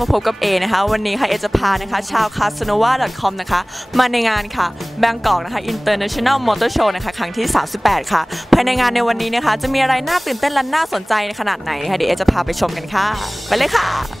มาพบกับเอนะคะ วันนี้ค่ะเอจะพานะคะ ชาว c a s a n o v a c o m นะคะ มาในงานค่ะแบงกอกนะคะ International Motor Show นะคะ ครั้งที่ 38 ค่ะ ภายในงานในวันนี้นะคะ จะมีอะไรน่าตื่นเต้นและน่าสนใจในขนาดไหนนะคะเดี๋ยวเอจะพาไปชมกันค่ะ ไปเลยค่ะ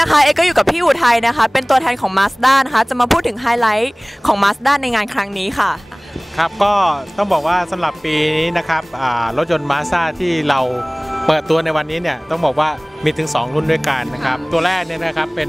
นนี้นะคะ เอกก็อยู่กับพี่อุทัยนะคะ เป็นตัวแทนของ Mazda นะคะ จะมาพูดถึงไฮไลท์ของ Mazda ในงานครั้งนี้ค่ะ ครับก็ต้องบอกว่าสำหรับปีนี้นะครับอ่ารถยนต์มาส a ที่เราเปิดตัวในวันนี้เนี่ยต้องบอกว่ามีถึง 2 รุ่นด้วยกันนะครับ ตัวแรกเนี่ยนะครับเป็น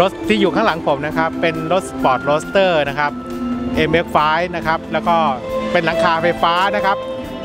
รถที่อยู่ข้างหลังผมนะครับ เป็นรถสปอร์ตโรสเตอร์นะครับ MX5 นะครับ แล้วก็เป็นหลังคาไฟฟ้านะครับ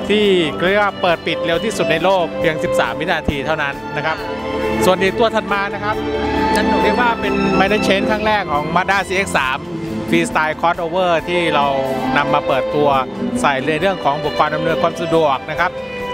ที่เรียกว่าเปิดปิดเร็วที่สุดในโลกเพียง 13 วินาทีเท่านั้นนะครับ ส่วนอีกตัวถัดมานะครับนั่นเรียกว่าเป็นไม n เชนครั้งแรกของ Mazda CX-3 Freestyle Crossover ที่เรานำมาเปิดตัวใส่ในเรื่องของอุปกรณ์อำนวยความสะดวกนะครับ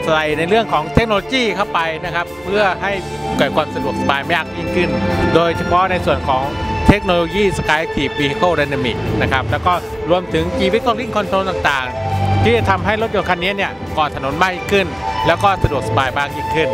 ใส่ในเรื่องของเทคโนโลยีเข้าไปนะครับ เพื่อให้เกิดความสะดวกสบายมากยิ่งขึ้น โดยเฉพาะในส่วนของเทคโนโลยี Skyactiv Vehicle Dynamic นะครับ แล้วก็รวมถึง G Vehicle Link Control ต่างๆ ที่จะทำให้รถยนต์คันนี้เนี่ยก่อถนนมากยิ่งขึ้น แล้วก็สะดวกสบายมากยิ่งขึ้น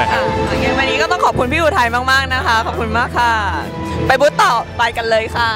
นะครับอย่างวันนี้ก็ต้องขอบคุณพี่อุทัยมาก ๆ นะคะ ขอบคุณมากค่ะ ไปบูธต่อไปกันเลยค่ะ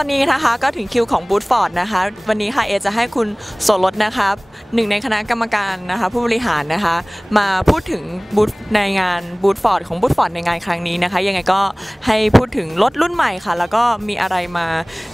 อนนี้นะคะก็ถึงคิวของบูธฟอร์ดนะคะ วันนี้ค่ะเอจะให้คุณโสรสนะคะหนึ่งในคณะกรรมการนะคะ ผู้บริหารนะคะ มาพูดถึงบูธในงานบูธฟอร์ดของบูธฟอร์ดในงานครั้งนี้นะคะ ยังไงก็ให้พูดถึงรถรุ่นใหม่ค่ะ แล้วก็มีอะไรมา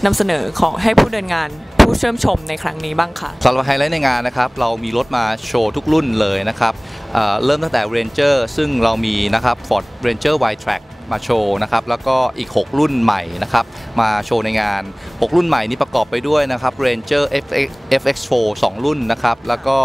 นำเสนอของให้ผู้เดินงานผู้เชื่อมชมในครั้งนี้บ้างค่ะสำหรับไฮไลท์ในงานนะครับ เรามีรถมาโชว์ทุกรุ่นเลยนะครับเเริ่มตั้งแต่ Ranger ซึ่งเรามีนะครับ Ford Ranger Y-Track มาโชว์นะครับแล้วก็อีก 6 รุ่นใหม่นะครับมาโชว์ในงาน 6 รุ่นใหม่นี้ประกอบไปด้วยนะครับ Ranger FX FX4 2 รุ่นนะครับแล้วก็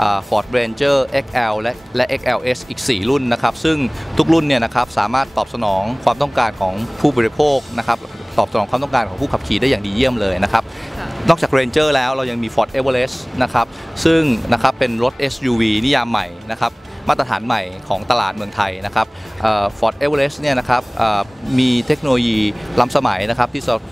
อ่า Ford Ranger XL และและ XLS อีก 4 รุ่นนะครับซึ่งทุกรุ่นเนี่ยนะครับสามารถตอบสนองความต้องการของผู้บริโภคนะครับตอบสนองความต้องการของผู้ขับขี่ได้อย่างดีเยี่ยมเลยนะครับค่ะนอกจาก Ranger แล้วเรายังมี Ford Everest นะครับซึ่งนะครับเป็นรถ SUV นิยามใหม่นะครับ มาตรฐานใหม่ของตลาดเมืองไทยนะครับเอ่อ Ford Everest เนี่ยนะครับเอ่อมีเทคโนโลยีล้ำสมัยนะครับที่จะ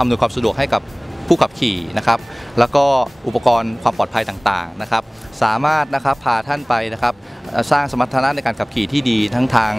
อำนวยความสะดวกให้กับผู้ขับขี่นะครับ แล้วก็อุปกรณ์ความปลอดภัยต่างๆนะครับ สามารถนะครับพาท่านไปนะครับเอ่อสร้างสมรรถนะในการขับขี่ที่ดีทั้งทาง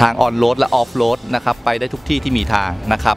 ทางออนโรดและออฟโรดนะครับไปได้ทุกที่ที่มีทางนะครับ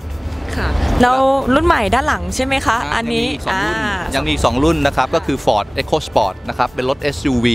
ค่ะแล้วรุ่นใหม่ด้านหลังใช่ไหมคะ อันนี้ยังมีอีกสองรุ่นยังมีอีกสองรุ่นนะครับ ก็คือ Ford EcoSport นะครับ เป็นรถ SUV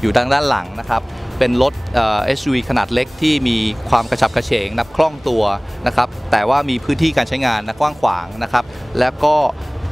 อยู่ทางด้านหลังนะครับ เป็นรถเอ่อ SUV ขนาดเล็กที่มีความกระฉับกระเฉงนับคล่องตัวนะครับแต่ว่ามีพื้นที่การใช้งานนะกว้างขวางนะครับแล้วก็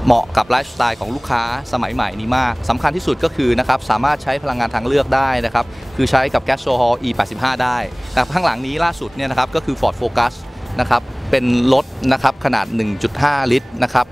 เหมาะกับไลฟ์สไตล์ของลูกค้าสมัยใหม่นี้มากสำคัญที่สุดก็คือนะครับสามารถใช้พลังงานทางเลือกได้นะครับคือใช้กับแก๊สโซฮอล์ E85 ได้นะครับข้างหลังนี้ล่าสุดเนี่ยนะครับก็คือ Ford Focus นะครับเป็นรถนะครับขนาด 1.5 ลิตรนะครับ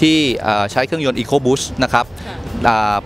ที่เอ่อใช้เครื่องยนต์ EcoBoost นะครับค่ะอ่า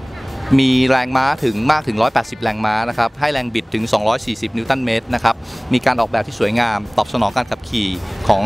มีแรงม้าถึงมากถึง 180 แรงม้านะครับ ให้แรงบิดถึง 240 นิวตันเมตรนะครับ มีการออกแบบที่สวยงาม ตอบสนองการขับขี่ของ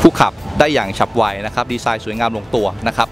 ผู้ขับได้อย่างฉับไวนะครับ ดีไซน์สวยงามลงตัวนะครับ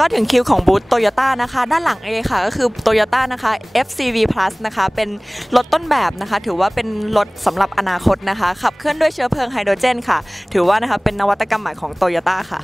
ก็ถึงคิวของบูธโตโยต้านะคะ ด้านหลังเอค่ะก็คือโตโยต้านะคะ FCV Plus นะคะ เป็นรถต้นแบบนะคะ ถือว่าเป็นรถสำหรับอนาคตนะคะ ขับเคลื่อนด้วยเชื้อเพลิงไฮโดรเจนค่ะ ถือว่านะคะเป็นนวัตกรรมใหม่ของโตโยต้าค่ะ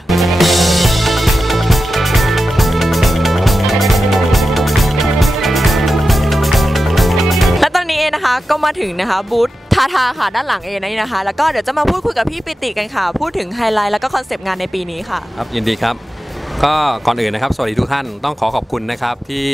และตอนนี้เองนะคะก็มาถึงนะคะบูธทาทาค่ะด้านหลังเอนี่นะคะ แล้วก็เดี๋ยวจะมาพูดคุยกับพี่ปิติกันค่ะ พูดถึงไฮไลท์แล้วก็คอนเซปต์งานในปีนี้ค่ะ ครับยินดีครับ ก็ก่อนอื่นนะครับสวัสดีทุกท่านต้องขอขอบคุณนะครับที่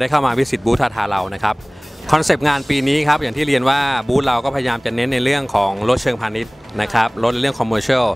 ได้เข้ามาวิสิตบูธทาทาเรานะครับคอนเซปต์งานปีนี้ครับอย่างที่เรียนว่าบูธเราก็พยายามจะเน้นในเรื่องของรถเชิงพาณิชย์นะครับรถในเรื่องคอมเมอร์เชียล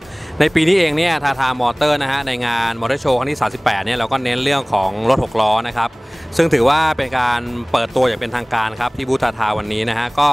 ในปีนี้เองเนี่ยทาทามอเตอร์นะฮะในงานมอเตอร์โชว์ครั้งที่ 38เนี่ยเราก็เน้นเรื่องของรถ 6 ล้อนะครับซึ่งถือว่าเป็นการเปิดตัวอย่างเป็นทางการครับที่บูธทาทาวันนี้นะฮะก็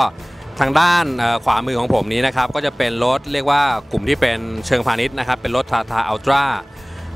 ทางด้านขวามือของผมนี้นะครับก็จะเป็นรถเรียกว่ากลุ่มที่เป็นเชิงพาณิชย์นะครับเป็นรถทาทาอัลตร้า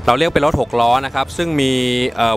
เราเรียกเป็นรถ 6 ล้อนะครับ ซึ่งมี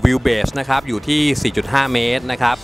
วิวเบสนะครับอยู่ที่ 4.5 เมตรนะครับ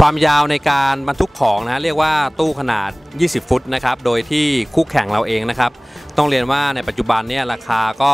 ความยาวในการบรรทุกของนะเรียกว่าตู้ขนาด 20 ฟุตนะครับโดยที่คู่แข่งเราเองนะครับ ต้องเรียนว่าในปัจจุบันเนี่ยราคาก็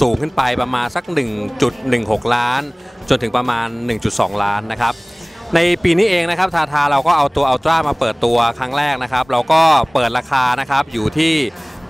สูงขึ้นไปประมาณสัก 1.16 ล้าน จนถึงประมาณ 1.2 ล้านนะครับในปีนี้เองนะครับทาทาเราก็เอาตัวอัลตร้ามาเปิดตัวครั้งแรกนะครับ เราก็เปิดราคานะครับอยู่ที่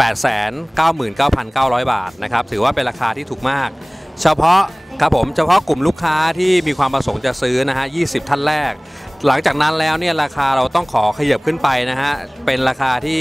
899,900 บาทนะครับถือว่าเป็นราคาที่ถูกมาก เฉพาะครับผมเฉพาะกลุ่มลูกค้าที่มีความประสงค์จะซื้อนะฮะ 20 ท่านแรก หลังจากนั้นแล้วเนี่ยราคาเราต้องขอขยับขึ้นไปนะฮะ เป็นราคาที่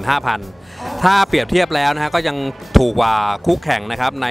965,000 ถ้าเปรียบเทียบแล้วนะฮะก็ยังถูกกว่าคู่แข่งนะครับ ใน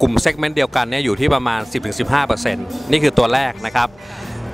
กลุ่มเซกเมนต์เดียวกันเนี่ยอยู่ที่ประมาณ 10-15%นี่คือตัวแรกนะครับ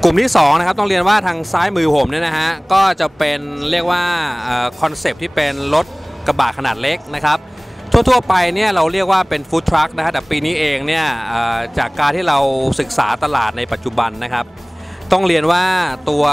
กลุ่มที่2นะครับต้องเรียนว่าทางซ้ายมือผมเนี่ยนะฮะก็จะเป็นเรียกว่าคอนเซปต์ที่เป็นรถกระบะขนาดเล็กนะครับทั่วๆไปเนี่ยเราเรียกว่าเป็นฟู้ดทรัคนะฮะแต่ปีนี้เองเนี่ยจากการที่เราศึกษาตลาดในปัจจุบันนะครับ ต้องเรียนว่าตัว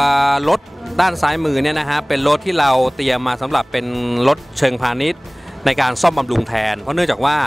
รถด้านซ้ายมือเนี่ยนะฮะเป็นรถที่เราเตรียมมาสำหรับเป็นรถเชิงพาณิชย์ในการซ่อมบำรุงแทน เพราะเนื่องจากว่า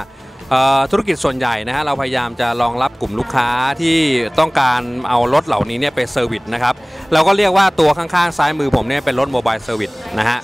ธุรกิจส่วนใหญ่นะฮะเราพยายามจะรองรับกลุ่มลูกค้าที่ต้องการเอารถเหล่านี้เนี่ยไปเซอร์วิสนะครับเราก็เรียกว่าตัวข้างๆ ซ้ายมือผมเนี่ยเป็นรถโมบายเซอร์วิสนะฮะ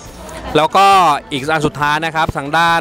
แล้วก็อีกอันสุดท้ายนะครับทางด้าน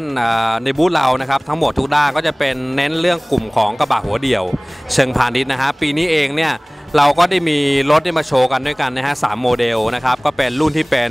ในบูธเรานะครับทั้งหมดทุกด้านก็จะเป็นเน้นเรื่องกลุ่มของกระบะหัวเดี่ยว เชิงพาณิชย์นะฮะปีนี้เองเนี่ยเราก็ได้มีรถได้มาโชว์กันด้วยกันนะฮะสามโมเดลนะครับก็เป็นรุ่นที่เป็น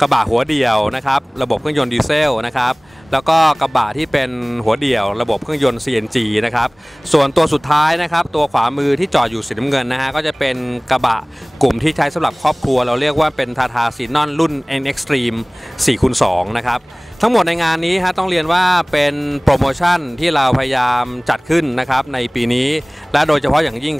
กระบะหัวเดี่ยวนะครับระบบเครื่องยนต์ดีเซลนะครับแล้วก็กระบะที่เป็นหัวเดี่ยว ระบบเครื่องยนต์ CNG นะครับส่วนตัวสุดท้ายนะครับตัวขวามือที่จอดอยู่สีน้ำเงินนะฮะก็จะเป็นกระบะกลุ่มที่ใช้สำหรับครอบครัว เราเรียกว่าเป็นทาทาซีนอนรุ่น N Extreme 4คูณ2นะครับ ทั้งหมดในงานนี้ฮะต้องเรียนว่าเป็นโปรโมชั่นที่เราพยายามจัดขึ้นนะครับในปีนี้ และโดยเฉพาะอย่างยิ่ง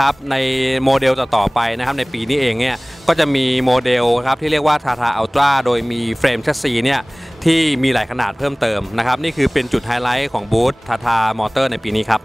ครับในโมเดลต่อๆไปนะครับในปีนี้เองเนี่ยก็จะมีโมเดลครับที่เรียกว่าทาทาอัลตร้าโดยมีเฟรมแชสซีเนี่ยที่มีหลายขนาดเพิ่มเติมนะครับนี่คือเป็นจุดไฮไลท์ของบูธทาทามอเตอร์ในปีนี้ครับ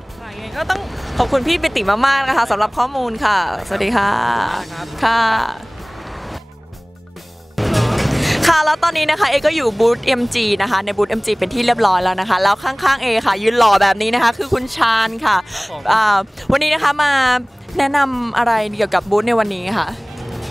ก็ต้องขอบคุณพี่ปิติมากๆนะคะสำหรับข้อมูลค่ะ สวัสดีค่ะค่ะ ค่ะแล้วตอนนี้นะคะเอก็อยู่บูธ MG นะคะในบูธ MG เป็นที่เรียบร้อยแล้วนะคะ แล้วข้างๆเอค่ะ ยืนหล่อแบบนี้นะคะ คือคุณชาญค่ะอ่าวันนี้นะคะมาแนะนำอะไรเกี่ยวกับบูธในวันนี้ค่ะ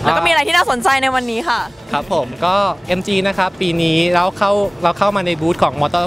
แล้วก็มีอะไรที่น่าสนใจในวันนี้ค่ะ ครับผมก็ MG นะครับปีนี้เราเข้าเราเข้ามาในบูธของ Motor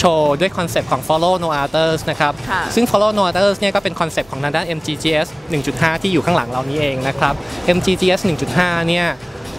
Show ด้วยคอนเซปต์ของ Follow No Others นะครับค่ะซึ่ง Follow No Others เนี่ยก็เป็นคอนเซปต์ของทางด้าน MGGS 1.5 ที่อยู่ข้างหลังเรานี้เองนะครับ MGGS 1.5 เนี่ย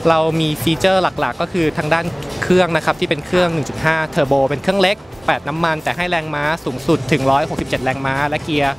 เรามีฟีเจอร์หลักๆ ก็คือทางด้านเครื่องนะครับที่เป็นเครื่อง 1.5 เทอร์โบ เป็นเครื่องเล็ก 8 น้ำมัน แต่ให้แรงม้าสูงสุดถึง 167 แรงม้า และเกียร์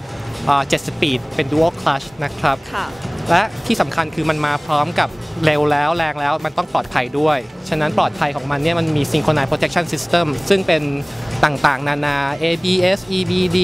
อ่า7สปีด เป็น Dual Clutch นะครับค่ะและที่สำคัญคือมันมาพร้อมกับเร็วแล้วแรงแล้วมันต้องปลอดภัยด้วย ฉะนั้นปลอดภัยของมันเนี่ยมันมี Synchronized Protection System ซึ่งเป็นต่างๆ นานา ABS EBD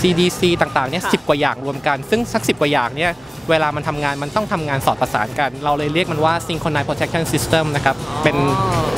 CDC ต่างๆเนี่ยค่ะสิกว่าอย่างรวมกัน ซึ่งสักสิบกว่าอย่างเนี่ย เวลามันทำงานมันต้องทำงานสอดประสานกัน เราเลยเรียกมันว่า Synchronized Protection System นะครับ เป็น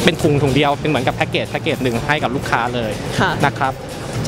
เป็นถุงถุงเดียวเป็นเหมือนกับแพ็กเกจแพ็กเกจหนึ่งให้กับลูกค้าเลยค่ะนะครับ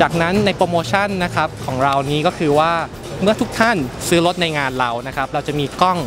จากนั้นในโปรโมชั่นนะครับของเรานี้ก็คือว่าเมื่อทุกท่านซื้อรถในงานเรานะครับ เราจะมีกล้อง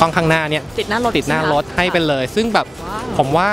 กล้องข้างหน้าเนี่ยติดหน้ารถติดหน้ารถช่ไมคะให้ไปเลย ซึ่งแบบว้าวผมว่า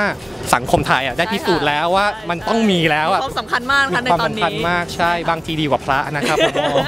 สังคมไทยอะได้พิสูจน์แล้วว่ามันต้องมีแล้วมีอะความสำคัญมากมีนะคะในความตอนสำนี้คัญมากใช่บางทีดีกว่าพระนะครับผมมอง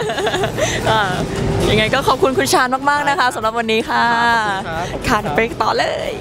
อ่ายังไงก็ขอบคุณคุณชาญมากๆนะคะสำหรับวันนี้ค่ะครับขอบคุณครับค่ะเดี๋ยวไปต่อเลย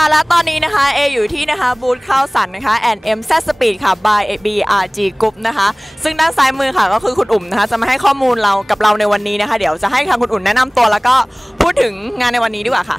ค่ะแล้วตอนนี้นะคะเออยู่ที่นะคะบูธข้าวสันนะคะ and M Z Speed ค่ะ by BRG Group นะคะ ซึ่งด้านซ้ายมือค่ะก็คือคุณอุ่มนะคะ จะมาให้ข้อมูลเรากับเราในวันนี้นะคะ เดี๋ยวจะให้ทางคุณอุ่มแนะนำตัวแล้วก็พูดถึงงานในวันนี้ดีกว่าค่ะ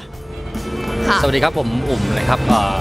ค่ะสวัสดีครับผมอุ่มนะครับเอ่อ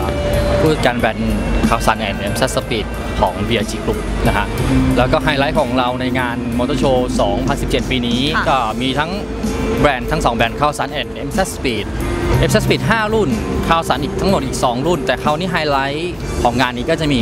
ผู้จัดการแบรนด์ข่าวสารแอนด์เอ็มซัสปีด ของ VRG Group นะฮะแล้วก็ไฮไลท์ของเราในงานมอเตอร์โชว์ 2017 ปีนี้ค่ะก็มีทั้งแบรนด์ทั้ง 2 แบรนด์ข่าวสารแอนด์เอ็มซัสปีดเอ็มซัสปีด5รุ่นข่าวสารอีกทั้งหมดอีก 2 รุ่น แต่คราวนี้ไฮไลท์ของงานนี้ก็จะมี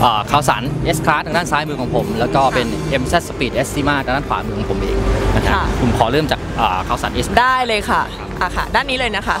เอ่อข่าวสาร S Class ทางด้านซ้ายมือของผม แล้วก็เป็น M Z Speed Estima ทางด้านขวามือของผมเองนะครับค่ะผมขอเริ่มจากอ่าข่าวสาร S ได้เลยค่ะอะค่ะ ด้านนี้เลยนะคะ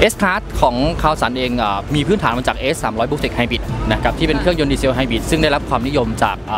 เอสคาร์ของคาวสันเองอมีพื้นฐานมาจาก S 3 0 0 b o o t e c Hybrid นะครับที่เป็นเครื่องยนต์ดีเซลไฮบริดซึ่งได้รับความนิยมจากอ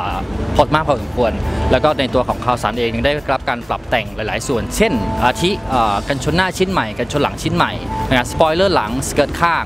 พอดมากพอสมควร แล้วก็ในตัวของคาวสันเองยังได้รับการปรับแต่งหลาย ๆ ส่วน เช่น อาทิอ่กันชนหน้าชิ้นใหม่ กันชนหลังชิ้นใหม่นะครับสปอยเลอร์หลังสเกิร์ตข้าง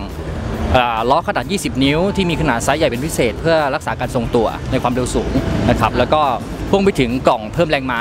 ล้อขนาด 20 นิ้วที่มีขนาดไซส์ใหญ่เป็นพิเศษ เพื่อรักษาการทรงตัวในความเร็วสูงนะครับแล้วก็พพ่วงไปถึงกล่องเพิ่มแรงม้า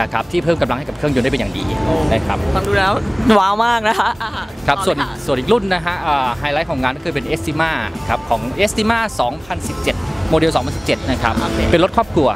นะครับที่เพิ่มกำลังให้กับเครื่องยนต์ได้เป็นอย่างดีนะครับฟังดูแล้วว้าวมากนะคะอะครับต่อส่วนเลยอีกค่ะส่วนอีกรุ่นนะฮะไฮไลท์ของงานก็คือเป็น Estima ครับของ Estima 2017 โมเดล 2017 นะครับโอเคเป็นรถครอบครัว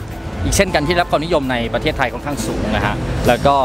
อีกเช่นกันที่ได้รับความนิยมในประเทศไทยค่อนข้างสูงนะฮะแล้วก็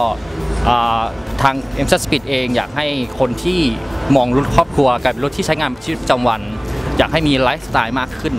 อ่าทาง m อ็ม Speed เองอยากให้คนที่มองรถครอบครัวกลายเป็นรถที่ใช้งานชีวิตประจำวัน อยากให้มีไลฟ์สไตล์มากขึ้นอ่า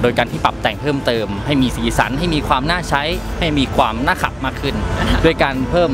โดยการที่ปรับแต่งเพิ่มเติม ให้มีสีสันให้มีความน่าใช้ ให้มีความน่าขับมากขึ้น ด้วยการเพิ่ม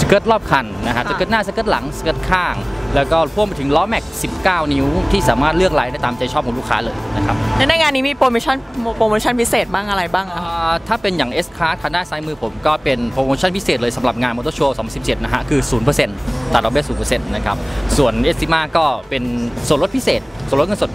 สเกิร์ตรอบคันนะฮะสเกิร์ตหน้าสเกิร์ตหลังสเกิร์ตข้างแล้วก็พ่วงไปถึงล้อแม็ก 19 นิ้ว ที่สามารถเลือกลายได้ตามใจชอบของลูกค้าเลยนะครับในงานนี้มีโปรโมชั่นโปรโมชั่นพิเศษบ้างอะไรบ้างอะอ่าถ้าเป็นอย่าง S Class คันหน้าซ้ายมือผมก็เป็นโปรโมชั่นพิเศษเลยสำหรับงานมอเตอร์โชว์ 2017 นะฮะ คือ 0%ตัดดอกเบี้ย 0%นะครับ ส่วน e s t i m a ก็เป็นส่วนลดพิเศษ ส่วนลดเงินสด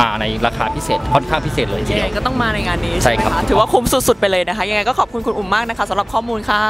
อ่าในราคาพิเศษค่อนข้างพิเศษเลยทียังเดีไงยวก็ต้องมาในงานนี้ใช่ใช่ไหมครับคะถือว่าคุ้มสุดๆไปเลยนะคะ ยังไงก็ขอบคุณคุณอุ่มมากนะคะสำหรับข้อมูลค่ะ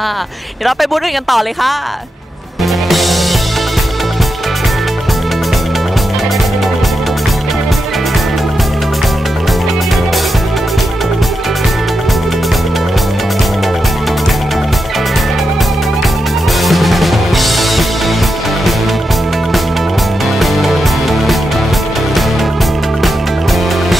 เดี๋ยวเราไปบูธอื่นกันต่อเลยค่ะ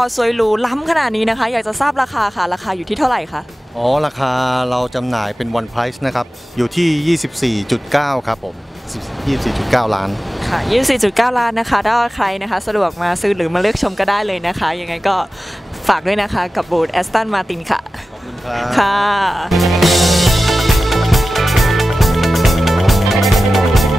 สปอร์ตสวยหรูล้ำขนาดนี้นะคะ อยากจะทราบราคาค่ะ ราคาอยู่ที่เท่าไหร่คะอ๋อราคาเราจำหน่ายเป็น one price นะครับ อยู่ที่ 24.9 ครับผม 24.9 ล้านค่ะ 24.9 ล้านนะคะถ้าใครนะคะ สะดวกมาซื้อหรือมาเลือกชมก็ได้เลยนะคะ ยังไงก็ฝากด้วยนะคะกับบูธแอสตันมาตินค่ะ ขอบคุณครับค่ะ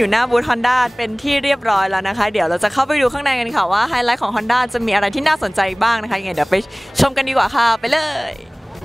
อยู่หน้าบูธ Honda เป็นที่เรียบร้อยแล้วนะคะ เดี๋ยวเราจะเข้าไปดูข้างในกันค่ะว่าไฮไลท์ของ Honda จะมีอะไรที่น่าสนใจบ้างนะคะยังไงเดี๋ยวไปชมกันดีกว่าค่ะไปเลย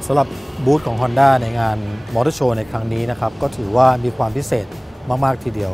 สำหรับบูธของ Honda ในงานมอเตอร์โชว์ในครั้งนี้นะครับก็ถือว่ามีความพิเศษมาก ๆ ทีเดียว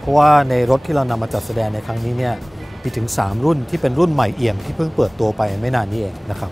เพราะว่าในรถที่เรานำมาจัดแสดงในครั้งนี้เนี่ยมีถึง 3 รุ่นที่เป็นรุ่นใหม่เอี่ยมที่เพิ่งเปิดตัวไปไม่นานนี้เองนะครับ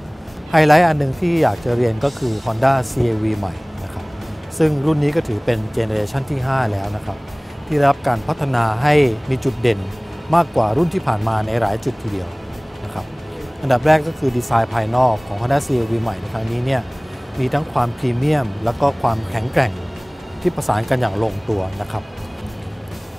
ไฮไลท์อันหนึ่งที่อยากจะเรียนก็คือ Honda CRV ใหม่นะครับซึ่งรุ่นนี้ก็ถือเป็นเจเนอเรชันที่ 5 แล้วนะครับ ที่ได้รับการพัฒนาให้มีจุดเด่นมากกว่ารุ่นที่ผ่านมาในหลายจุดทีเดียวนะครับอันดับแรกก็คือดีไซน์ภายนอกของ Honda CRV ใหม่ในครั้งนี้เนี่ยมีทั้งความพรีเมียม แล้วก็ความแข็งแกร่งที่ประสานกันอย่างลงตัวนะครับ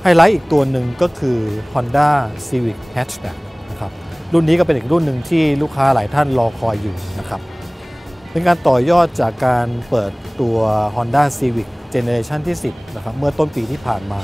ไฮไลท์อีกตัวหนึ่งก็คือ Honda Civic Hatchback นะครับรุ่นนี้ก็เป็นอีกรุ่นหนึ่งที่ลูกค้าหลายท่านรอคอยอยู่นะครับเป็นการต่อยอดจากการเปิดตัว Honda Civic Generation ที่ 10 นะครับ เมื่อต้นปีที่ผ่านมา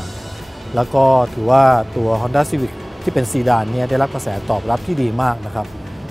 แล้วก็ถือว่าตัว Honda Civic ที่เป็นซีดานเนี่ยได้รับกระแสตอบรับที่ดีมากนะครับ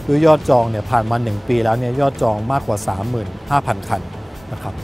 ด้วยยอดจองเนี่ยผ่านมา 1 ปีแล้วเนี่ยยอดจองมากกว่า 35,000 คันนะครับ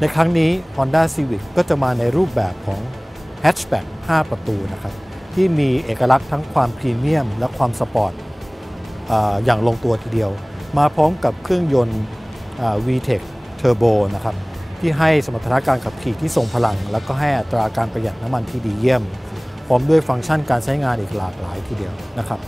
ในครั้งนี้ Honda Civic ก็จะมาในรูปแบบของ Hatchback 5 ประตูนะครับที่มีเอกลักษณ์ทั้งความพรีเมียม และความสปอร์ตออย่างลงตัวทีเดียว มาพร้อมกับเครื่องยนต์ VTEC Turbo นะครับ ที่ให้สมรรถนะการขับขี่ที่ทรงพลัง และก็ให้อัตราการประหยัดน้ำมันที่ดีเยี่ยม พร้อมด้วยฟังก์ชันการใช้งานอีกหลากหลายทีเดียวนะครับ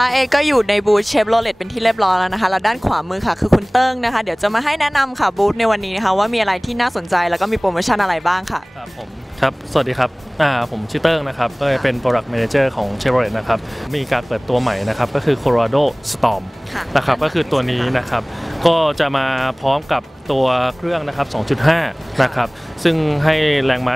นะคะเอก็อยู่ในบูธเชฟโรเลตเป็นที่เรียบร้อยแล้วนะคะแล้วด้านขวามือค่ะคือคุณเติ้งนะคะ เดี๋ยวจะมาให้แนะนำค่ะบูธในวันนี้นะคะว่ามีอะไรที่น่าสนใจแล้วก็มีโปรโมชั่นอะไรบ้างค่ะครับผม ครับ สวัสดีครับ อ่า ผมชื่อเติ้งนะครับก็เป็น Product Manager ของ Chevrolet นะครับ มีการเปิดตัวใหม่นะครับ ก็คือ Colorado Storm ค่ะนะครับ ก็คือตัวนี้นะครับ ก็จะมาพร้อมกับตัวเครื่องนะครับ 2.5 นะครับ ซึ่งให้แรงม้า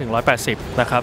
ถึง 180 นะครับ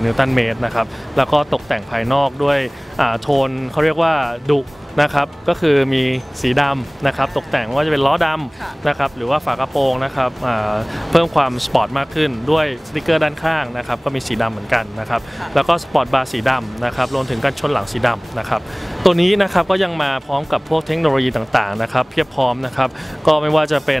440 นิวตันเมตรนะครับ แล้วก็ตกแต่งภายนอกด้วยอ่าโทนเขาเรียกว่าดุ นะครับก็คือมีสีดำนะครับตกแต่งว่าจะเป็นล้อดำนะครับหรือว่าฝากระโปรงนะครับอ่าเพิ่มความสปอร์ตมากขึ้นด้วยสติกเกอร์ด้านข้างนะครับก็มีสีดำเหมือนกันนะครับแล้วก็สปอร์ตบาร์สีดำนะครับรวมถึงกันชนหลังสีดำนะครับตัวนี้นะครับก็ยังมาพร้อมกับพวกเทคโนโลยีต่างๆนะครับเพียบพร้อมนะครับก็ไม่ว่าจะเป็น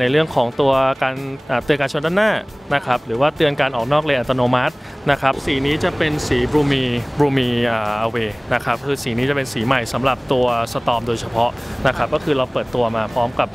ในเรื่องของตัวการอ่าเตือนการชนด้านหน้านะครับหรือว่าเตือนการออกนอกเลนอัตโนมัตินะครับสีนี้จะเป็นสีบลูมีบลูมีอ่าเวนะครับคือสีนี้จะเป็นสีใหม่สำหรับตัวสตอมโดยเฉพาะนะครับก็คือเราเปิดตัวมาพร้อมกับ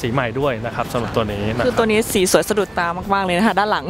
สีใหม่ด้วยนะครับสำหรับตัวนี้นะคือตัวนี้สีสวยสะดุดตามากๆเลยนะคะด้านหลัง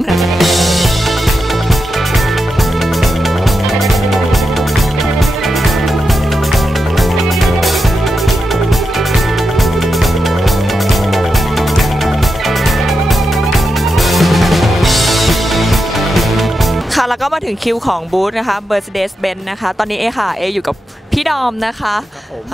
ค่ะแล้วก็มาถึงคิวของบูธนะคะ Mercedes-Benz นะคะ ตอนนี้เอค่ะ เออยู่กับ พี่ดอมนะคะ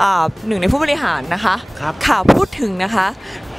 อ่าหนึ่งในผู้บริหารนะคะครับค่ะพูดถึงนะคะ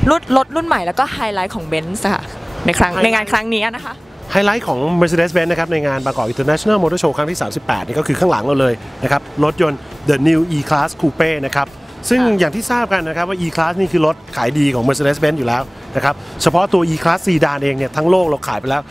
รุ่นรถรุ่นใหม่แล้วก็ไฮไลท์ของ Benz ค่ะในครั้งในงานครั้งนี้นะคะ ไฮไลท์ของ Mercedes-Benz นะครับในงานบางกอก International Motor Show ครั้งที่ 38 นี่ก็คือข้างหลังเราเลยนะครับรถยนต์ The New E-Class Coupe นะครับซึ่งอย่างที่ทราบกันนะครับว่า E-Class นี่คือรถขายดีของ Mercedes-Benz อยู่แล้วนะครับเฉพาะตัว E-Class Sedan เองเนี่ยทั้งโลกเราขายไปแล้ว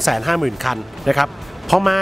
250,000 คันนะครับพอมา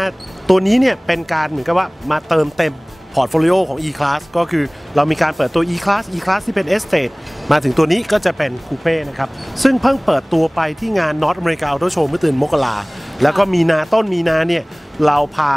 ตัวนี้เนี่ยเป็นการเหมือนกับว่ามาเติมเต็ม พอร์ตโฟลิโอของ E-Class ก็คือเรามีการเปิดตัว E-Class E-Class ที่เป็น Estate มาถึงตัวนี้ก็จะเป็นคูเป้นะครับ ซึ่งเพิ่งเปิดตัวไปที่งาน North America Auto Show เมื่อเดือนมกราแล้วก็มีนาต้นมีนาเนี่ยเราพา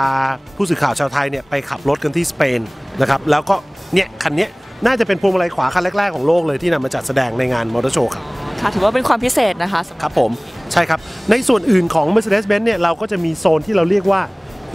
ผู้สื่อข่าวชาวไทยเนี่ยไปขับรถกันที่สเปนนะครับแล้วก็เนี่ยคันเนี้ยน่าจะเป็นพวงมาลัยขวาคันแรก ๆ ของโลกเลยที่นำมาจัดแสดงในงานมอเตอร์โชว์ครับค่ะถือว่าเป็นความพิเศษนะคะสำหครับผมใช่ครับ ในส่วนอื่นของ Mercedes-Benz เนี่ยเราก็จะมีโซนที่เราเรียกว่า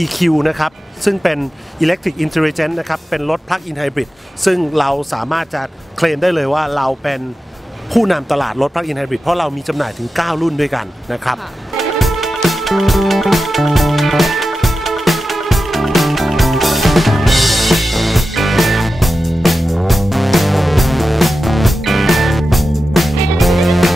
EQ นะครับ ซึ่งเป็น Electric Intelligent นะครับ เป็นรถ Plug-in Hybrid ซึ่งเราสามารถจะเคลมได้เลยว่าเราเป็นผู้นำตลาดรถ Plug-in Hybrid เพราะเรามีจำหน่ายถึง 9 รุ่นด้วยกันนะครับ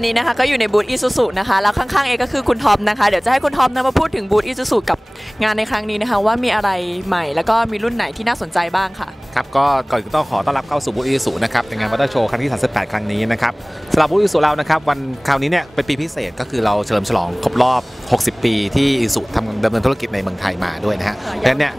อนนี้นะคะก็อยู่ในบูธอีซูซูนะคะแล้วข้างๆเอก็คือคุณทอมนะคะเดี๋ยวจะให้คุณทอมนะมาพูดถึงบูธอีซูซูกับงานในครั้งนี้นะคะ ว่ามีอะไรใหม่ แล้วก็มีรุ่นไหนที่น่าสนใจบ้างค่ะครับก็ก่อนอื่นต้องขอต้อนรับเข้าสู่บูธอีสุนะครับในงานมอเตอร์โชว์ครั้งที่ 38 ครั้งนี้นะครับสำหรับบูธอีสุเรานะครับวันคราวนี้เนี่ยเป็นปีพิเศษก็คือเราเฉลิมฉลองครบรอบ 60 ปีที่อีสุทำดำเนินธุรกิจในเมืองไทยมาด้วยนะฮะเพราะฉะนั้นเนี่ย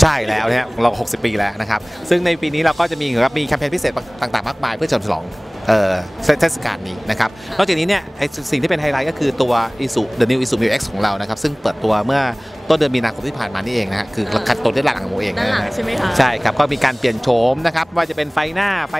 ใช่แล้วนะฮะเรา 60 ปีแล้วนะครับซึ่งในปีนี้เราก็จะมีเหมือนกับมีแคมเปญพิเศษต่างๆมากมายเพื่อเฉลิมฉลอง เอ่อเทศกาลนี้นะครับ นอกจากนี้เนี่ยไอ้สิ่งที่เป็นไฮไลท์ก็คือตัว i s u The New Isuzu Mu X ของเรานะครับ ซึ่งเปิดตัวเมื่อต้นเดือนมีนาคมที่ผ่านมานี่เองนะฮะคือคันตัวด้านหลังของผมเองด้านหลังะฮะใช่ไหมคะใช่ครับ ก็มีการเปลี่ยนโฉมนะครับว่าจะเป็นไฟหน้าไฟ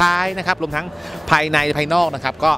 ท้ายนะครับรวมทั้งภายในภายนอกนะครับก็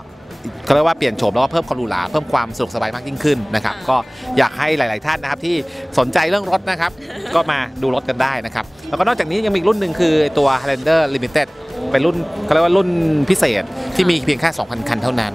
ก็เรียกว่าเปลี่ยนโฉมแล้วก็เพิ่มความหรูหราเพิ่มความสะดวกสบายมากยิ่งขึ้นนะครับก็อยากให้หลาย ๆ ท่านนะครับที่สนใจเรื่องรถนะครับ ก็มาดูรถกันได้นะครับ แล้วก็นอกจากนี้ยังมีอีกรุ่นหนึ่งคือตัว Highlander Limited เป็นรุ่นเขาเรียกว่ารุ่นพิเศษที่มีเพียงแค่ 2,000 คันเท่านั้น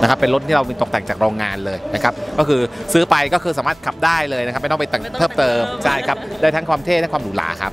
นะครับเป็นรถที่เรามีตกแต่งจากโรงงานเลยนะครับก็คือซื้อไปก็คือสามารถขับได้เลยนะครับไม่ต้องไปแต่งเพิ่มเติมใช่ครับได้ทั้งความเท่ทั้งความหรูหราครับ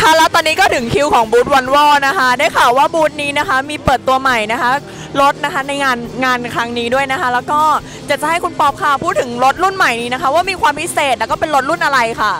ค่ะแล้วตอนนี้ก็ถึงคิวของบูธวันวอนะคะ ได้ข่าวว่าบูธนี้นะคะ มีเปิดตัวใหม่นะคะ รถนะคะในงานงานครั้งนี้ด้วยนะคะ แล้วก็จะจะให้คุณป๊อปค่ะพูดถึงรถรุ่นใหม่นี้นะคะ ว่ามีความพิเศษแล้วก็เป็นรถรุ่นอะไรค่ะ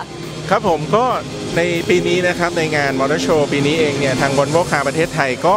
ครับผมก็ในปีนี้นะครับในงานมอเตอร์โชว์ปีนี้เองเนี่ยทาง v o l v o คาร์ประเทศไทยก็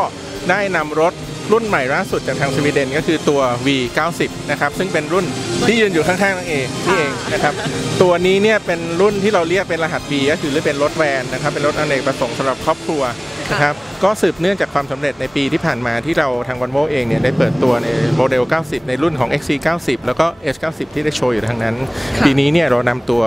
ได้นำรถรุ่นใหม่ล่าสุดจากทางสวีเดนก็คือตัว V90 นะครับซึ่งเป็นรุ่นที่ยืนอยู่ข้างๆนั่นเองนี่เองนะครับตัวนี้เนี่ยเป็นรุ่นที่เราเรียกเป็นรหัส V ก็คือเรียกเป็นรถแวนนะครับเป็นรถอเนกประสงค์สำหรับครอบครัวนะครับ ก็สืบเนื่องจากความสำเร็จในปีที่ผ่านมาที่เราทาง v o l v o เองเนี่ยได้เปิดตัวในโมเดล 90 ในรุ่นของ XC90 แล้วก็ H90 ที่ได้โชว์อยู่ทางนั้น ปีนี้เนี่ยเรานำตัว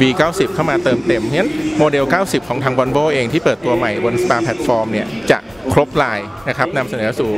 V90 เข้ามาเติมเต็มเพราะฉะนั้นโมเดล 90 ของทาง v o l v o เองที่เปิดตัวใหม่บน Star Platform เนี่ยจะครบลายนะครับนำเสนอสู่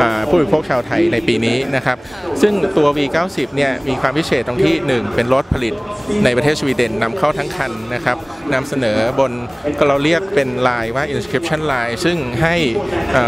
อ่าผู้บริโภคชาวไทยในปีนี้นะครับ ซึ่งตัว V90 เนี่ยมีความพิเศษตรงที่ 1 เป็นรถผลิตในประเทศสวีเดนนำเข้าทั้งคันนะครับนำเสนอบนก็เราเรียกเป็นลายว่า inscription line ซึ่งให้อ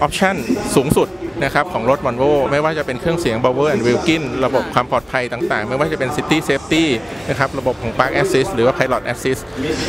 อปชั่นสูงสุด นะครับของรถ Volvo ไม่ว่าจะเป็นเครื่องเสียง Bauer and Wilkin ระบบความปลอดภัยต่างๆ ไม่ว่าจะเป็น City Safety นะครับระบบของ Park Assist หรือว่า Pilot Assist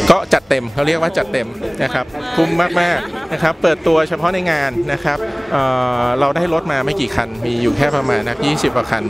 ก็จัดเต็มเขาเรียกว่าจัดเต็มนะครับคุ้มมากๆนะครับเปิดตัวเฉพาะในงานนะครับเอ่อเราได้รถมาไม่กี่คัน มีอยู่แค่ประมาณนะ20กว่าคัน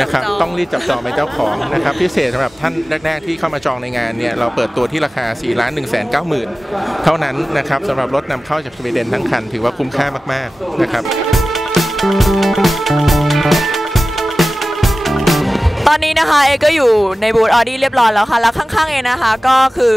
นะครับต้องรีบจับจองเป็นเจ้าของนะครับพิเศษสำหรับท่านแรก ๆ ที่เข้ามาจองในงานเนี่ยเราเปิดตัวที่ราคา 4 ล้าน1 9 0 0 0 0 เท่านั้นนะครับสำหรับรถนำเข้าจากสวีเดนทั้งคัน ถือว่าคุ้มค่ามากๆนะครับ ตอนนี้นะคะเอก็อยู่ในบูธออดี้เรียบร้อยแล้วค่ะ แล้วข้างๆเอนะคะ ก็คือ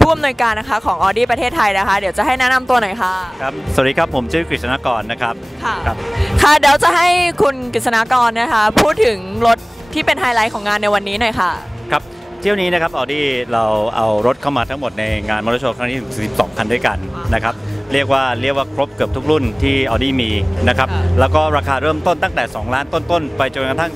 ผู้อำนวยการนะคะของออดี้ประเทศไทยนะคะ เดี๋ยวจะให้แนะนำตัวหน่อยค่ะครับ สวัสดีครับ ผมชื่อกฤษณกรนะครับค่ะครับค่ะเดี๋ยวจะให้คุณกฤษณากรนะคะ พูดถึงรถที่เป็นไฮไลท์ของงานในวันนี้หน่อยค่ะ ครับเที่ยวนี้นะครับออดี้เราเอารถเข้ามาทั้งหมดในงานมอเตอร์โชว์ครั้งนี้ถึง12คันด้วยกันนะครับ เรียกว่าเรียกว่าครบเกือบทุกรุ่นที่ออดี้มีนะครับแล้วก็ราคาเริ่มต้นตั้งแต่ 2 ล้านต้นๆ ไปจนกระทั่ง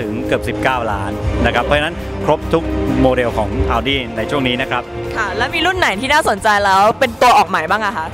ถึงเกือบ 19 ล้านนะครับเพราะฉะนั้นครบทุกโมเดลของ Audi ในช่วงนี้นะครับค่ะแล้วมีรุ่นไหนที่น่าสนใจแล้วเป็นตัวออกใหม่บ้างอะคะ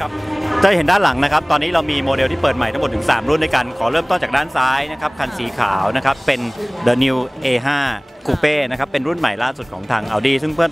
จะเห็นด้านหลังนะครับ ตอนนี้เรามีโมเดลที่เปิดใหม่ทั้งหมดถึง 3 รุ่นด้วยกัน ขอเริ่มต้นจากด้านซ้ายนะครับ คันสีขาวนะครับ เป็น The New A5 Coupe นะครับ เป็นรุ่นใหม่ล่าสุดของทาง Audi ซึ่งเพื่อ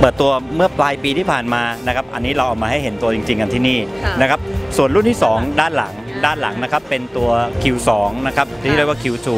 เปิดตัวเมื่อปลายปีที่ผ่านมานะครับ อันนี้เราเอามาให้เห็นตัวจริง ๆ กันที่นี่นะครับ ส่วนรุ่นที่ 2 ด้านหลัง ด้านหลังนะครับ เป็นตัว Q2 นะครับ ที่เรียกว่า Q2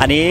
อันนี้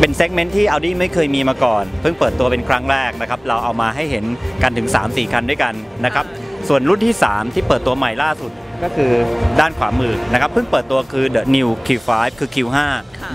เป็นเซกเมนต์ที่ Audi ไม่เคยมีมาก่อน เพิ่งเปิดตัวเป็นครั้งแรกนะครับ เราเอามาให้เห็นกันถึง 3-4 คันด้วยกันนะครับ ส่วนรุ่นที่ 3 ที่เปิดตัวใหม่ล่าสุด ก็คือด้านขวามือนะครับเพิ่งเปิดตัวคือ The New Q5 คือ Q5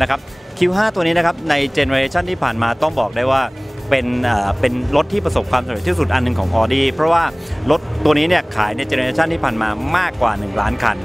นะครับ Q5 ตัวนี้นะครับในเจเนอเรชันที่ผ่านมาต้องบอกได้ว่าเป็นเอ่อเป็นรถที่ประสบความสำเร็จที่สุดอันหนึ่งของ Audi เพราะว่ารถตัวนี้เนี่ยขายในเจเนอเรชันที่ผ่านมามากกว่า 1 ล้านคัน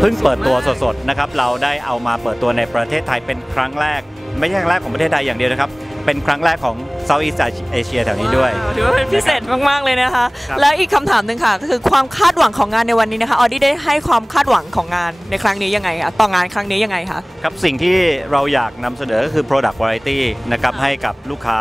เพิ่งเปิดตัวสดๆนะครับเราได้เอามาเปิดตัวในประเทศไทยเป็นครั้งแรก ไม่ใช่ครั้งแรกของประเทศไทยอย่างเดียวนะครับ เป็นครั้งแรกของ Southeast Asia แถวนี้ด้วย ถือว่าเป็นพิเศษมาก ๆ เลยนะคะ ครับ แล้วอีกคำถามหนึ่งค่ะก็คือความคาดหวังของงานในวันนี้นะคะออดี้ได้ให้ความคาดหวังของงานในครั้งนี้ยังไงคะต่องานครั้งนี้ยังไงคะ ครับสิ่งที่เราอยากนำเสนอก็คือ product variety นะครับให้กับลูกค้า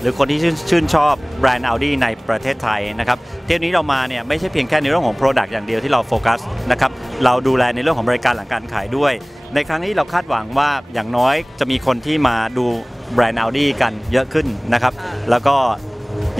หรือคนที่ชื่นชื่นชอบแบรนด์ Audi ในประเทศไทยนะครับเที่ยวนี้เรามาเนี่ยไม่ใช่เพียงแค่ในเรื่องของ product อย่างเดียวที่เราโฟกัสนะครับเราดูแลในเรื่องของบริการหลังการขายด้วย ในครั้งนี้เราคาดหวังว่าอย่างน้อยจะมีคนที่มาดู แบรนด์ Audi กันเยอะขึ้นนะครับ แล้วก็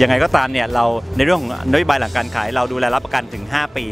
ยังไงก็ตามเนี่ยเราในเรื่องของนโยบายหลังการขายเราดูแลรับประกันถึง 5 ปี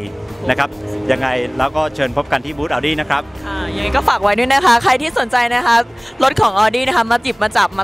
นะครับยังไงแล้วก็เชิญพบกันที่บูธ Audi นะครับค่ะยังไงก็ฝากไว้ด้วยนะคะ ใครที่สนใจนะคะรถของ Audi นะคะมาจิบมาจับมา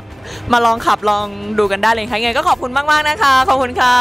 มาลองขับลองดูกันได้เลยค่ะยังไงก็ขอบคุณมากๆนะคะ ขอบคุณค่ะ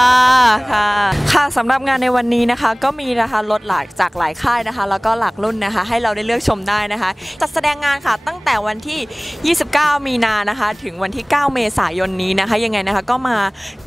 ค่ะค่ะสำหรับงานในวันนี้นะคะ ก็มีนะคะรถหลากจากหลายค่ายนะคะ แล้วก็หลากรุ่นนะคะ ให้เราได้เลือกชมได้นะคะ จัดแสดงงานค่ะตั้งแต่วันที่ 29 มีนานะคะ ถึงวันที่ 9 เมษายนนี้นะคะ ยังไงนะคะ ก็มา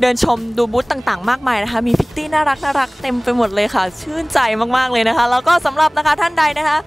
เดินชมดูบูธต่างๆ มากมายนะคะ มีพิตตี้น่ารักน่ารักเต็มไปหมดเลยค่ะ ชื่นใจมากๆเลยนะคะ แล้วก็สำหรับนะคะท่านใดนะคะ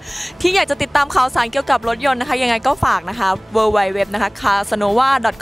ที่อยากจะติดตามข่าวสารเกี่ยวกับรถยนต์นะคะ ยังไงก็ฝากนะคะ w w w นะคะ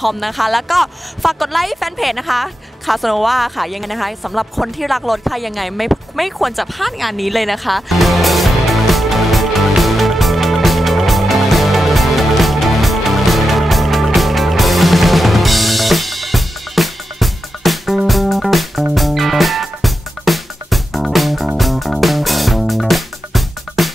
.com นะคะ แล้วก็ฝากกดไลค์แฟนเพจนะคะคาสโนวาค่ะยังไงนะคะสำหรับคนที่รักรถค่ะยังไงไม่ไม่ควรจะพลาดงานนี้เลยนะคะ